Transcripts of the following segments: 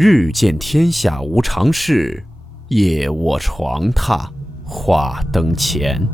日见天下无常事，夜卧床榻话灯前。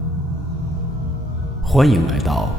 欢迎来到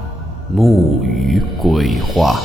木鱼鬼话。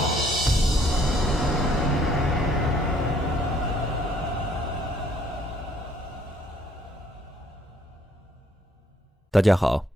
大家好，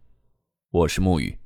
我是木鱼。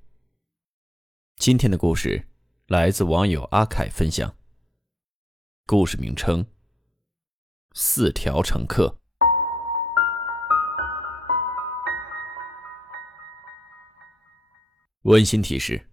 今天的故事来自网友阿凯分享。故事名称：四条乘客。温馨提示：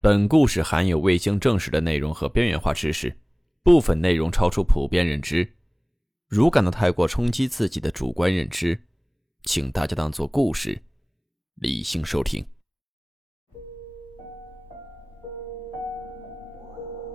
本故事含有未经证实的内容和边缘化知识，部分内容超出普遍认知。如感到太过冲击自己的主观认知，请大家当做故事。理性收听。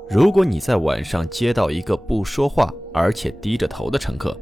如果你在晚上接到一个不说话而且低着头的乘客，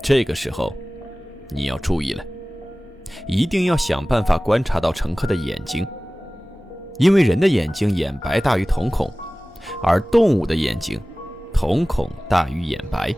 这个时候你要注意了，一定要想办法观察到乘客的眼睛，因为人的眼睛眼白大于瞳孔，而动物的眼睛瞳孔大于眼白。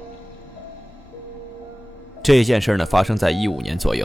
这件事呢，发生在一五年左右。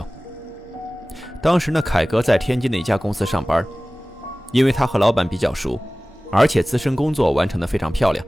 当时呢，凯哥在天津的一家公司上班，因为他和老板比较熟，而且自身工作完成的非常漂亮，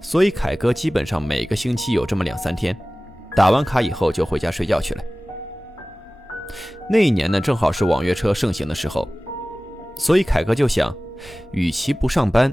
所以凯哥基本上每个星期有这么两三天，打完卡以后就回家睡觉去了。那一年呢，正好是网约车盛行的时候，所以凯哥就想，与其不上班，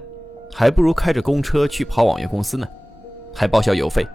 还不如开着公车去跑网约公司呢，还报销油费，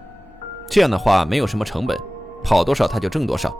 这样的话没有什么成本，跑多少他就挣多少。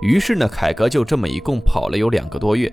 于是呢，凯哥就这么一共跑了有两个多月。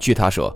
据他说，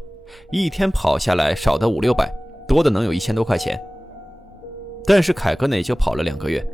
一天跑下来少的五六百，多的能有一千多块钱。但是凯哥呢，也就跑了两个月。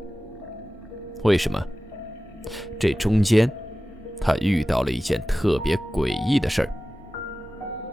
为什么？这中间，他遇到了一件特别诡异的事儿。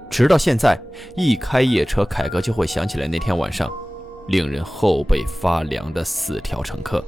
直到现在，一开夜车，凯哥就会想起来那天晚上，令人后背发凉的四条乘客。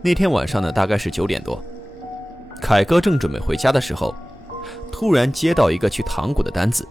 那天晚上呢，大概是九点多，凯哥正准备回家的时候，突然接到一个去塘沽的单子。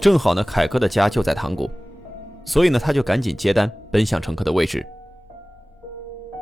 正好呢，凯哥的家就在塘沽，所以呢，他就赶紧接单，奔向乘客的位置。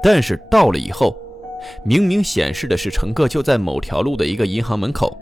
但是到了以后，明明显示的是乘客就在某条路的一个银行门口，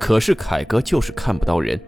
可是凯哥就是看不到人。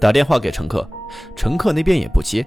打电话给乘客，乘客那边也不接。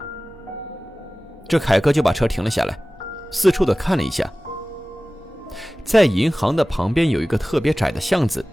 这凯哥就把车停了下来。四处的看了一下，在银行的旁边有一个特别窄的巷子，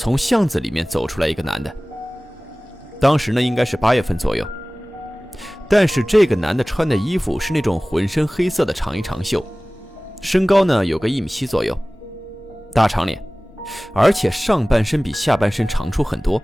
从巷子里面走出来一个男的。当时呢，应该是八月份左右，但是这个男的穿的衣服是那种浑身黑色的长衣长袖，身高呢有个一米七左右，大长脸，而且上半身比下半身长出很多，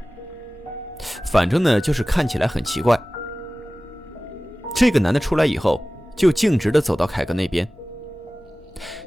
反正呢就是看起来很奇怪。这个男的出来以后。就径直的走到凯哥那边，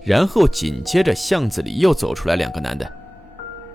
然后紧接着巷子里又走出来两个男的，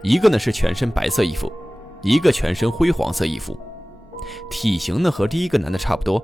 一个呢是全身白色衣服，一个全身灰黄色衣服，体型呢和第一个男的差不多。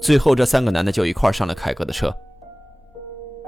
最后这三个男的就一块上了凯哥的车。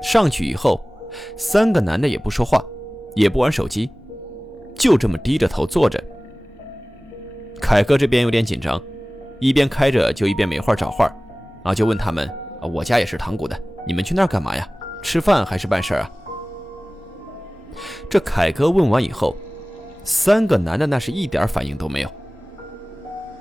上去以后，三个男的也不说话，也不玩手机，就这么低着头坐着。凯哥这边有点紧张，一边开着就一边没话找话。啊，就问他们，我家也是塘沽的，你们去那儿干嘛呀？吃饭还是办事啊？这凯哥问完以后，三个男的那是一点反应都没有。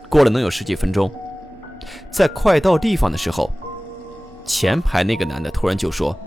过了能有十几分钟，在快到地方的时候，前排那个男的突然就说：“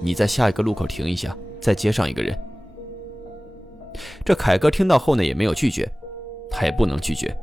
你在下一个路口停一下，再接上一个人。”这凯哥听到后呢，也没有拒绝，他也不能拒绝。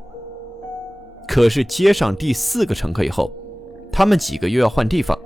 可是接上第四个乘客以后。他们几个又要换地方，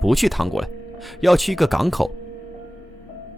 不去塘沽了，要去一个港口。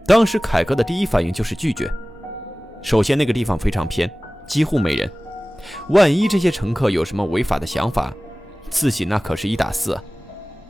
当时凯哥的第一反应就是拒绝。首先，那个地方非常偏，几乎没人。万一这些乘客有什么违法的想法，自己那可是一打四啊！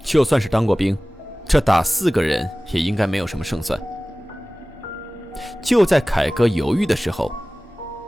就算是当过兵，这打四个人也应该没有什么胜算。就在凯哥犹豫的时候，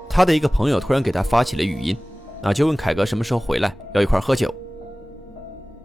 他的一个朋友突然给他发起了语音，啊，就问凯哥什么时候回来，要一块喝酒。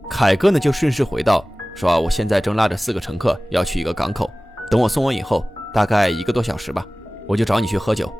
凯哥呢，就顺势回道：“说啊我现在正拉着四个乘客要去一个港口，等我送完以后，大概一个多小时吧，我就找你去喝酒。”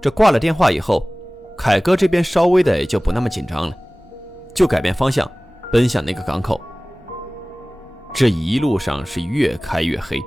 这挂了电话以后，凯哥这边稍微的也就不那么紧张了，就改变方向，奔向那个港口。这一路上是越开越黑，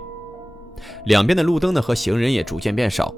两边的路灯呢和行人也逐渐变少。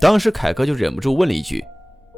当时凯哥就忍不住问了一句：“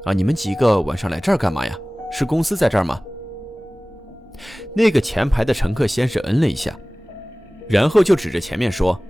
啊，你们几个晚上来这儿干嘛呀？是公司在这儿吗？”那个前排的乘客先是嗯了一下，然后就指着前面说：“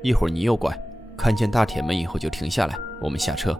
一会儿你右拐，看见大铁门以后就停下来，我们下车。”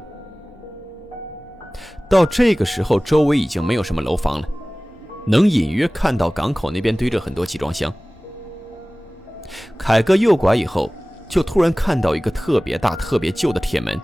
到这个时候，周围已经没有什么楼房了，能隐约看到港口那边堆着很多集装箱。凯哥右拐以后，就突然看到一个特别大、特别旧的铁门。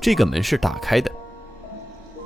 这个门是打开的，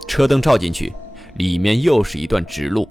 车灯照进去，里面又是一段直路。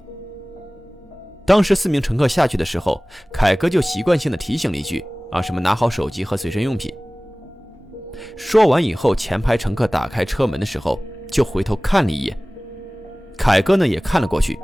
当时四名乘客下去的时候，凯哥就习惯性的提醒了一句：“啊，什么拿好手机和随身用品。”说完以后，前排乘客打开车门的时候，就回头看了一眼，凯哥呢也看了过去。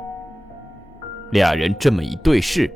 俩人这么一对视。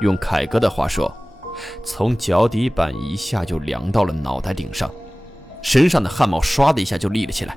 用凯哥的话说，从脚底板一下就凉到了脑袋顶上，身上的汗毛唰的一下就立了起来。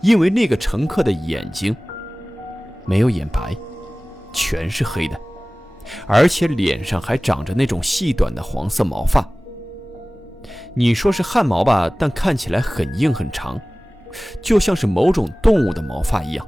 因为那个乘客的眼睛没有眼白，全是黑的，而且脸上还长着那种细短的黄色毛发。你说是汗毛吧，但看起来很硬很长，就像是某种动物的毛发一样。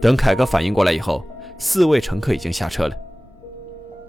等凯哥反应过来以后。四位乘客已经下车了，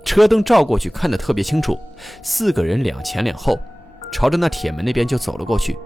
车灯照过去看得特别清楚，四个人两前两后，朝着那铁门那边就走了过去。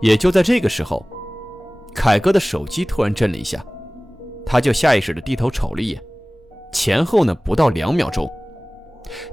也就在这个时候，凯哥的手机突然震了一下，他就下意识的低头瞅了一眼，前后呢不到两秒钟，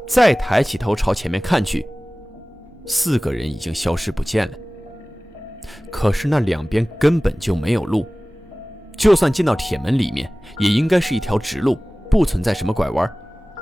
再抬起头朝前面看去，四个人已经消失不见了。可是那两边根本就没有路。就算进到铁门里面，也应该是一条直路，不存在什么拐弯，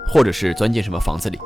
或者是钻进什么房子里。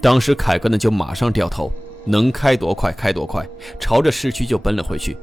当时凯哥呢就马上掉头，能开多快开多快，朝着市区就奔了回去。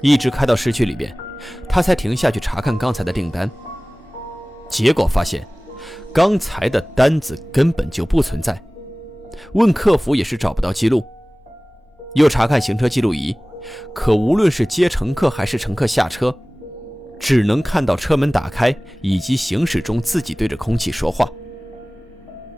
一直开到市区里边，他才停下去查看刚才的订单。结果发现，刚才的单子根本就不存在，问客服也是找不到记录，又查看行车记录仪。可无论是接乘客还是乘客下车，只能看到车门打开以及行驶中自己对着空气说话。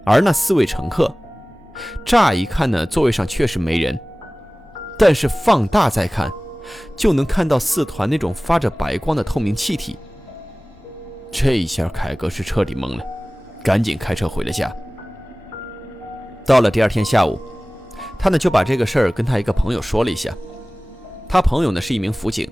而那四位乘客，乍一看呢，座位上确实没人，但是放大再看，就能看到四团那种发着白光的透明气体。这一下，凯哥是彻底懵了，赶紧开车回了家。到了第二天下午，他呢就把这个事儿跟他一个朋友说了一下。他朋友呢是一名辅警，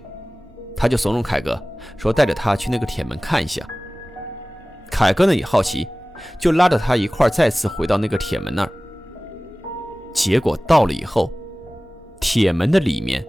他就怂恿凯哥说带着他去那个铁门看一下。凯哥呢也好奇，就拉着他一块再次回到那个铁门那儿。结果到了以后，铁门的里面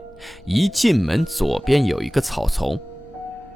一进门左边有一个草丛，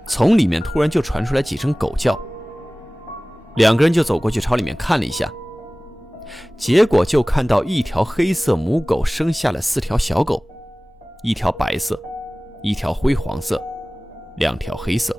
从里面突然就传出来几声狗叫。两个人就走过去朝里面看了一下，结果就看到一条黑色母狗生下了四条小狗。一条白色，一条灰黄色，两条黑色。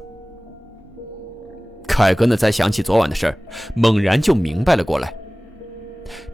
凯哥呢，再想起昨晚的事儿，猛然就明白了过来。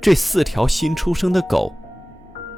这四条新出生的狗，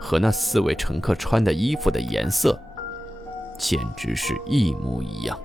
和那四位乘客穿的衣服的颜色，简直是一模一样。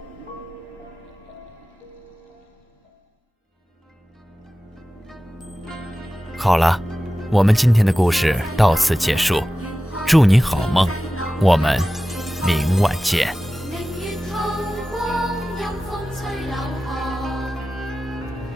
好了，我们今天的故事到此结束，祝你好梦。我们明晚见。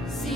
谁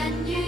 人愿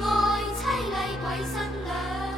爱，凄厉鬼新娘。